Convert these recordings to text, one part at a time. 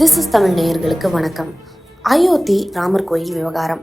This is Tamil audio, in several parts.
திஸ் இஸ் தமிழ் நேயர்களுக்கு வணக்கம். அயோத்தி ராமர் கோயில் விவகாரம்.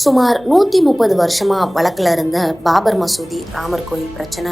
சுமார் நூற்றி முப்பது வருஷமா வழக்கில் இருந்த பாபர் மசூதி ராமர் கோயில் பிரச்சனை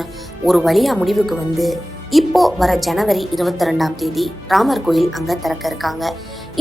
ஒரு வழியா முடிவுக்கு வந்து இப்போ வர ஜனவரி இருபத்தி ரெண்டாம் தேதி ராமர் கோயில் அங்க திறக்க இருக்காங்க.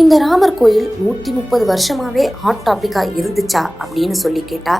இந்த ராமர் கோயில் நூற்றி முப்பது வருஷமாவே ஹாட் டாபிக்கா இருந்துச்சா அப்படின்னு சொல்லி கேட்டா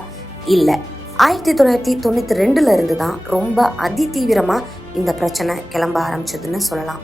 இல்லை. ஆயிரத்தி தொள்ளாயிரத்தி தொண்ணூற்றி ரெண்டுல இருந்து தான் ரொம்ப அதி தீவிரமா இந்த பிரச்சனை கிளம்ப ஆரம்பிச்சதுன்னு சொல்லலாம்.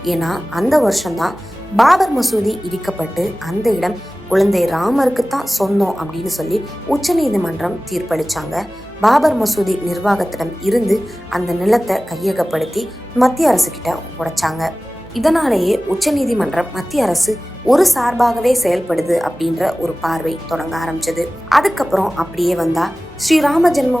ஏன்னா அந்த வருஷம்தான் பாபர் மசூதி இடிக்கப்பட்டு அந்த இடம் குழந்தை ராமருக்கு தான் சொந்தம் அப்படின்னு சொல்லி உச்சநீதிமன்றம் தீர்ப்பளிச்சாங்க. பாபர் மசூதி நிர்வாகத்திடம் இருந்து அந்த நிலத்தை கையகப்படுத்தி மத்திய அரசு கிட்ட உடைச்சாங்க. இதனாலேயே உச்சநீதிமன்றம் மத்திய அரசு ஒரு சார்பாகவே செயல்படுது அப்படின்ற ஒரு பார்வை தொடங்க ஆரம்பிச்சது. அதுக்கப்புறம் அப்படியே வந்தா ஸ்ரீராம ஜென்ம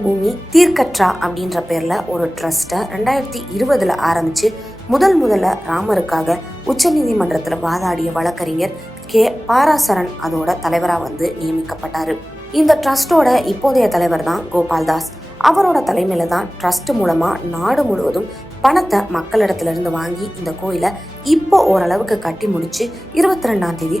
பூமி தீர்க்கற்றா அப்படின்ற பேர்ல ஒரு ட்ரஸ்ட்டை ரெண்டாயிரத்தி இருபதுல ஆரம்பிச்சு முதல் முதல்ல ராமருக்காக உச்சநீதிமன்றத்தில் வாதாடிய வழக்கறிஞர் கே. பாராசரன் அதோட தலைவரா வந்து நியமிக்கப்பட்டாரு. இந்த ட்ரஸ்டோட இப்போதைய தலைவர் தான் கோபால்தாஸ். அவரோட தலைமையில தான் ட்ரஸ்ட் மூலமா நாடு முழுவதும் பணத்தை மக்களிடத்துல இருந்து வாங்கி இந்த கோயிலை இப்போ ஓரளவுக்கு கட்டி முடிச்சு இருபத்தி ரெண்டாம் தேதி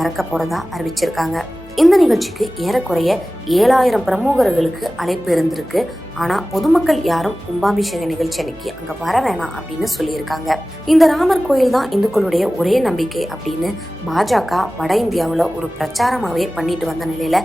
திறக்க போறதா அறிவிச்சிருக்காங்க. இந்த நிகழ்ச்சிக்கு ஏறக்குறைய ஏழாயிரம் பிரமுகர்களுக்கு அழைப்பு இருந்திருக்கு. ஆனா பொதுமக்கள் யாரும் கும்பாபிஷேக நிகழ்ச்சி அன்னைக்கு அங்க வர வேணாம் அப்படின்னு சொல்லியிருக்காங்க. இந்த ராமர் கோயில் தான் இந்துக்களுடைய ஒரே நம்பிக்கை அப்படின்னு பாஜக வட இந்தியாவில் ஒரு பிரச்சாரமாகவே பண்ணிட்டு வந்த நிலையில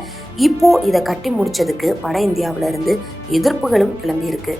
இப்போ இதை கட்டி முடிச்சதுக்கு வட இந்தியாவில இருந்து எதிர்ப்புகளும் கிளம்பியிருக்கு.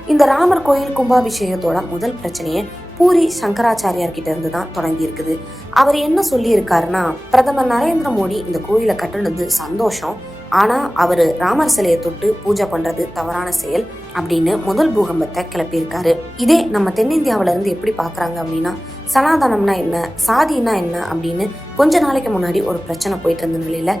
இந்த ராமர் கோயில் கும்பாபிஷேகத்தோட முதல் பிரச்சனையை பூரி சங்கராச்சாரியார்கிட்ட இருந்து தான் தொடங்கி இருக்குது. அவர் என்ன சொல்லியிருக்காருன்னா பிரதமர் நரேந்திர மோடி இந்த கோயிலை கட்டுனது சந்தோஷம். ஆனால் அவர் ராமர் சிலையை தொட்டு பூஜை பண்ணுறது தவறான செயல் அப்படின்னு முதல் பூகம்பத்தை கிளப்பியிருக்காரு. இதே நம்ம தென்னிந்தியாவிலேருந்து எப்படி பார்க்குறாங்க அப்படின்னா சனாதனம்னா என்ன சாதினா என்ன அப்படின்னு கொஞ்ச நாளைக்கு முன்னாடி ஒரு பிரச்சனை போயிட்டு இருந்த நிலையில்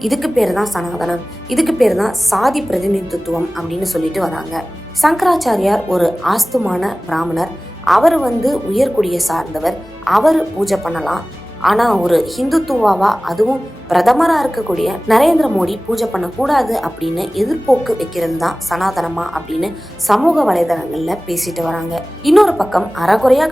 இதுக்கு பேர் தான் சனாதனம் இதுக்கு பேர் தான் சாதி பிரதிநிதித்துவம் அப்படின்னு சொல்லிட்டு வராங்க. சங்கராச்சாரியார் ஒரு ஆஸ்துமான பிராமணர் அவர் வந்து உயர்குடியை சார்ந்தவர் அவர் பூஜை பண்ணலாம் ஆனால் ஒரு ஹிந்துத்துவாவா அதுவும் பிரதமராக இருக்கக்கூடிய நரேந்திர மோடி பூஜை பண்ணக்கூடாது அப்படின்னு எதிர்போக்கு வைக்கிறது தான் சனாதனமா அப்படின்னு சமூக வலைதளங்களில் பேசிட்டு வராங்க. இன்னொரு பக்கம் அறகுறையாக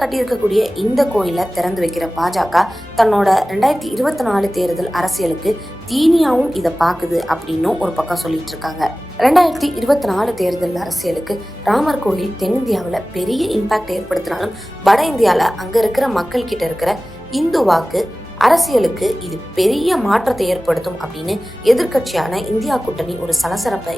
கட்டியிருக்கக்கூடிய இந்த கோயிலை திறந்து வைக்கிற பாஜக தன்னோட ரெண்டாயிரத்தி இருபத்தி நாலு தேர்தல் அரசியலுக்கு தீனியாவும் இதை பார்க்குது அப்படின்னும் ஒரு பக்கம் சொல்லிட்டு இருக்காங்க. ரெண்டாயிரத்தி இருபத்தி நாலு தேர்தல் அரசியலுக்கு ராமர் கோயில் தென்னிந்தியாவில் பெரிய இம்பாக்ட் ஏற்படுத்தினாலும் வட இந்தியாவில் அங்கே இருக்கிற மக்கள் கிட்ட இருக்கிற இந்து வாக்கு அரசியலுக்கு இது பெரிய மாற்றத்தை ஏற்படுத்தும் அப்படின்னு எதிர்க்கட்சியான இந்தியா கூட்டணி ஒரு சலசலப்பை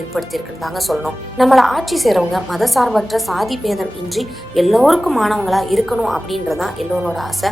ஏற்படுத்தியிருக்கிறதாங்க சொல்லணும். நம்மளை ஆட்சி செய்கிறவங்க மதசார்பற்ற சாதி பேதம் இன்றி எல்லோருக்கும் மாணவங்களாக இருக்கணும் அப்படின்றதான் எல்லோரோட ஆசை.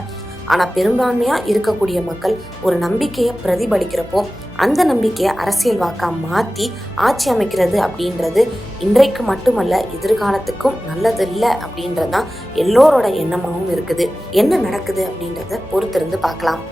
ஆனால் பெரும்பான்மையாக இருக்கக்கூடிய மக்கள் ஒரு நம்பிக்கையை பிரதிபலிக்கிறப்போ அந்த நம்பிக்கையை அரசியல் வாக்காக மாற்றி ஆட்சி அமைக்கிறது அப்படின்றது இன்றைக்கு மட்டுமல்ல எதிர்காலத்துக்கும் நல்லதில்லை அப்படின்றது தான் எல்லோரோட எண்ணமாகவும் இருக்குது. என்ன நடக்குது அப்படின்றத பொறுத்திருந்து பார்க்கலாம்.